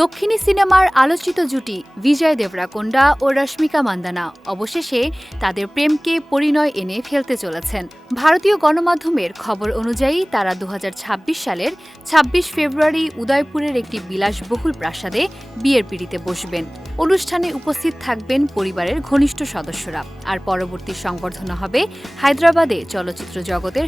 দক্ষিণী সিনেমার আলোচিত জুটি বিজয় দেবরাকোন্ডা ও রশ্মিকা মান্দানা। অবশেষে তাদের প্রেমকে পরিণয় এনে ফেলতে চলেছেন। ভারতীয় গণমাধ্যমের খবর অনুযায়ী তারা দু হাজার ছাব্বিশ সালের ২৬ ফেব্রুয়ারি উদয়পুরের একটি বিলাসবহুল প্রাসাদে বিয়ের পিড়িতে বসবেন। অনুষ্ঠানে উপস্থিত থাকবেন পরিবারের ঘনিষ্ঠ সদস্যরা। আর পরবর্তী সংবর্ধনা হবে হায়দ্রাবাদে চলচ্চিত্র জগতের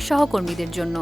সহকর্মীদের জন্য।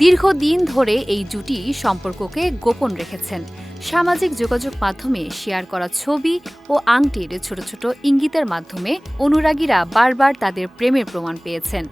দীর্ঘদিন ধরে এই জুটি সম্পর্ককে গোপন রেখেছেন। সামাজিক যোগাযোগ মাধ্যমে শেয়ার করা ছবি ও আংটির ছোট ছোট ইঙ্গিতের মাধ্যমে অনুরাগীরা বারবার তাদের প্রেমের প্রমাণ পেয়েছেন।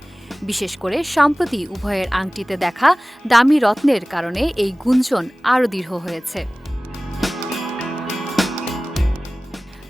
বিশেষ করে সম্প্রতি উভয়ের আংটিতে দেখা দামি রত্নের কারণে এই গুঞ্জন আরও দৃঢ় হয়েছে।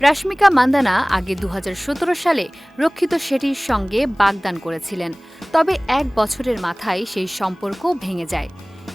রাশ্মিকা মান্দানা আগে দু হাজার সতেরো সালে রক্ষিত শেঠির সঙ্গে বাগদান করেছিলেন। তবে এক বছরের মাথায় সেই সম্পর্ক ভেঙে যায়।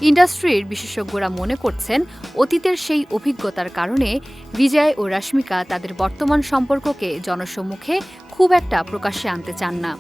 ইন্ডাস্ট্রির বিশেষজ্ঞরা মনে করছেন, অতীতের সেই অভিজ্ঞতার কারণে বিজয় ও রাশ্মিকা তাদের বর্তমান সম্পর্ককে জনসম্মুখে খুব একটা প্রকাশ্যে আনতে চান না।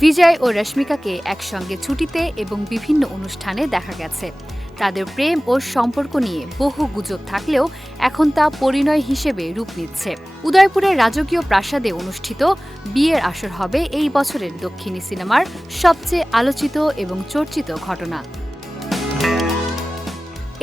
বিজয় ও রশ্মিকাকে একসঙ্গে ছুটিতে এবং বিভিন্ন অনুষ্ঠানে দেখা গেছে। তাদের প্রেম ও সম্পর্ক নিয়ে বহু গুজব থাকলেও এখন তা পরিণয় হিসেবে রূপ নিচ্ছে। উদয়পুরের রাজকীয় প্রাসাদে অনুষ্ঠিত বিয়ের আসর হবে এই বছরের দক্ষিণী সিনেমার সবচেয়ে আলোচিত এবং চর্চিত ঘটনা।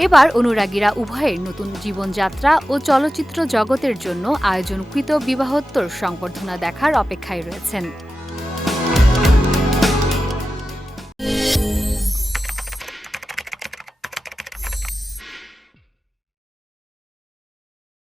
এবার অনুরাগীরা উভয়ের নতুন জীবনযাত্রা ও চলচ্চিত্র জগতের জন্য আয়োজনকৃত বিবাহোত্তর সংবর্ধনা দেখার অপেক্ষায় রয়েছেন।